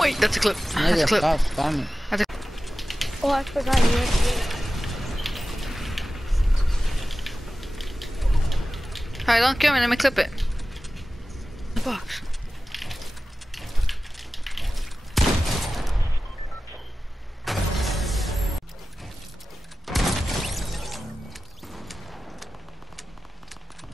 Wait, that's a clip. Ah, that's Nigga, a clip. stop spamming. Oh, I forgot you had Alright, don't kill me, let me clip it. The box.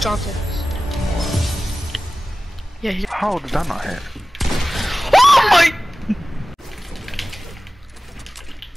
Johnson. Yeah, yeah. How did that not hit? Oh my!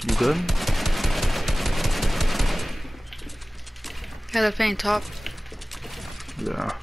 You good? Yeah, they're playing top. Yeah.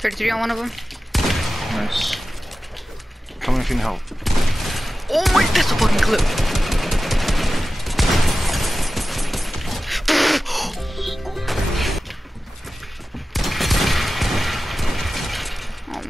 Thirty-three on one of them. Nice. Come if you need help. Oh my, that's a fucking clip.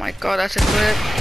My god, that's a clip.